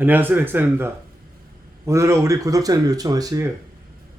안녕하세요 백사입니다. 오늘은 우리 구독자님 요청하신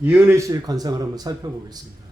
이은혜 씨의 관상을 한번 살펴보겠습니다.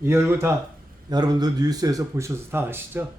이 얼굴 다 여러분도 뉴스에서 보셔서 다 아시죠?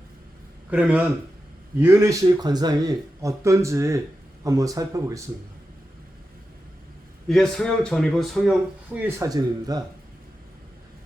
그러면 이은혜 씨의 관상이 어떤지 한번 살펴보겠습니다. 이게 성형 전이고 성형 후의 사진입니다.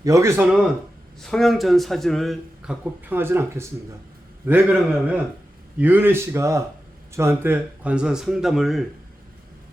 여기서는 성형 전 사진을 갖고 평하지는 않겠습니다. 왜 그런가 하면 이은혜 씨가 저한테 관상 상담을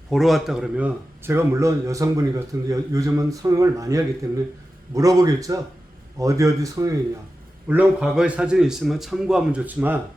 보러 왔다 그러면 제가 물론 여성분이 같은데 요- 요즘은 성형을 많이 하기 때문에 물어보겠죠. 어디 어디 성형이냐. 물론 과거의 사진이 있으면 참고하면 좋지만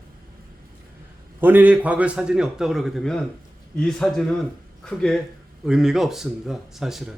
본인이 과거의 사진이 없다 그러게 되면 이 사진은 크게 의미가 없습니다. 사실은.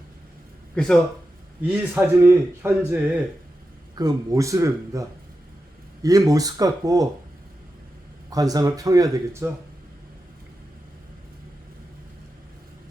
그래서 이 사진이 현재의 그 모습입니다. 이 모습 갖고 관상을 평해야 되겠죠.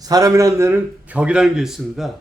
사람이라는 데는 격이라는 게 있습니다.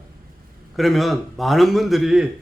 그러면 많은 분들이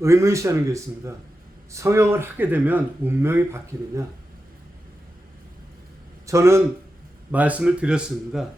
의문시하는 게 있습니다. 성형을 하게 되면 운명이 바뀌느냐? 저는 말씀을 드렸습니다.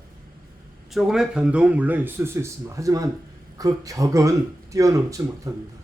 조금의 변동은 물론 있을 수 있습니다. 하지만 그 격은 뛰어넘지 못합니다.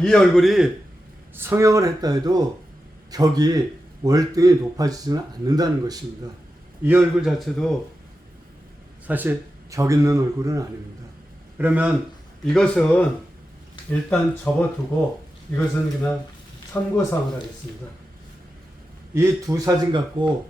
이 얼굴이 성형을 했다 해도 격이 월등히 높아지지는 않는다는 것입니다. 이 얼굴 자체도 사실 격 있는 얼굴은 아닙니다. 그러면 이것은 일단 접어두고 이것은 그냥 참고사항을 하겠습니다. 이 두 사진 갖고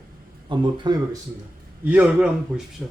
한번 평해 보겠습니다. 이 얼굴 한번 보십시오.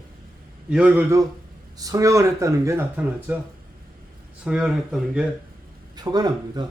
이 얼굴도 성형을 했다는 게 나타났죠. 성형을 했다는 게 표가 납니다.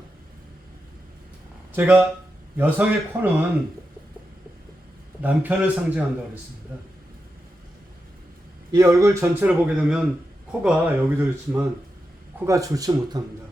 제가 여성의 코는 남편을 상징한다고 그랬습니다. 이 얼굴 전체를 보게 되면 코가 여기도 있지만 코가 좋지 못합니다.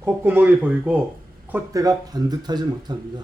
콧구멍이 보이고 콧대가 반듯하지 못합니다.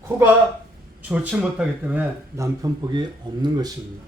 코가 좋지 못하기 때문에 남편 복이 없는 것입니다.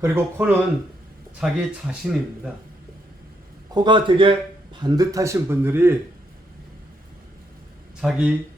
그리고 코는 자기 자신입니다. 코가 되게 반듯하신 분들이 자기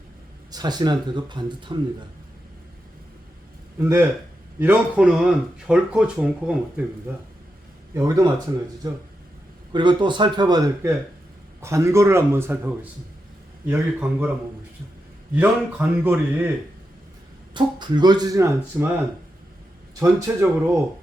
자신한테도 반듯합니다. 근데 이런 코는 결코 좋은 코가 못 됩니다. 여기도 마찬가지죠. 그리고 또 살펴봐야 될 게 관골을 한번 살펴보겠습니다. 여기 관골 한번 보십시오. 이런 관골이 툭 붉어지지는 않지만 전체적으로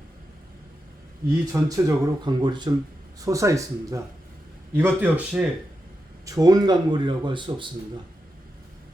이 전체적으로 관골이 좀 솟아 있습니다. 이것도 역시 좋은 관골이라고 할 수 없습니다.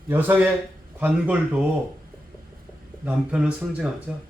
여성의 관골도 남편을 상징하죠.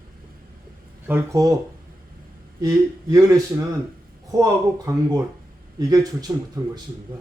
결코 이 이은혜 씨는 코하고 관골 이게 좋지 못한 것입니다.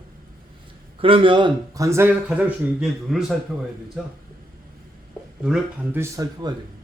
그러면 관상에서 가장 중요한 게 눈을 살펴봐야 되죠. 눈을 반드시 살펴봐야 됩니다.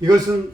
이것은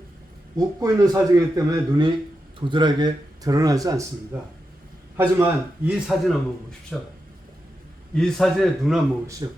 웃고 있는 사진이기 때문에 눈이 도드라게 드러나지 않습니다. 하지만 이 사진 한번 보십시오. 이 사진의 눈 한번 보십시오.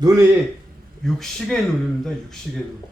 눈이 육식의 눈입니다. 육식의 눈.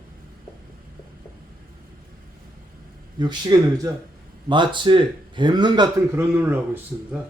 육식의 눈이죠. 마치 뱀눈 같은 그런 눈을 하고 있습니다.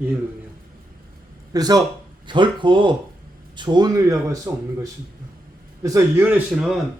이 눈이요. 그래서 결코 좋은 눈이라고 할 수 없는 것입니다. 그래서 이은혜 씨는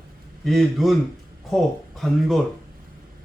이 눈, 코, 관골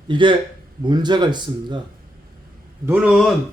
이게 문제가 있습니다. 눈은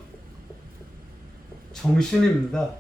정신입니다.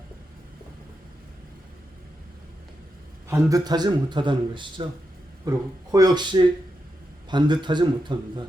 반듯하지 못하다는 것이죠. 그리고 코 역시 반듯하지 못합니다.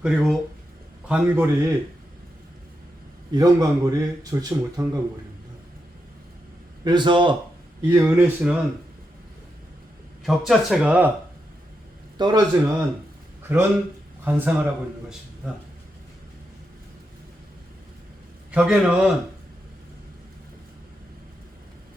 그리고 관골이 이런 관골이 좋지 못한 관골입니다. 그래서 이 은혜 씨는 격 자체가 떨어지는 그런 관상을 하고 있는 것입니다. 격에는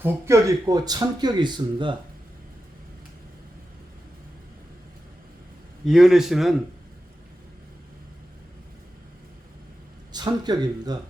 북격이 있고 천격이 있습니다. 이은혜 씨는 천격입니다.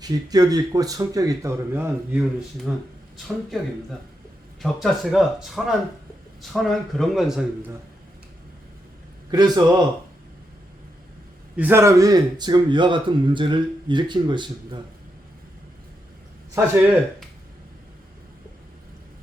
기격이 있고 천격이 있다 그러면 이은혜 씨는 천격입니다. 격 자체가 천한 천한 그런 관상입니다. 그래서 이 사람이 지금 이와 같은 문제를 일으킨 것입니다. 사실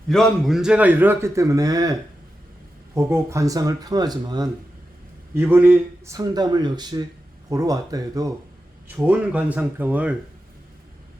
이러한 문제가 일어났기 때문에 보고 관상을 평하지만 이분이 상담을 역시 보러 왔다 해도 좋은 관상평을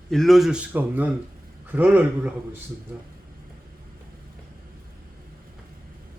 일러줄 수가 없는 그런 얼굴을 하고 있습니다.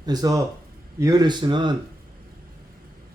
그래서 이은혜 씨는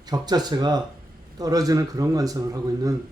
적 자체가 떨어지는 그런 관상을 하고 있는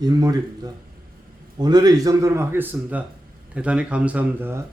인물입니다. 오늘은 이 정도로만 하겠습니다. 대단히 감사합니다.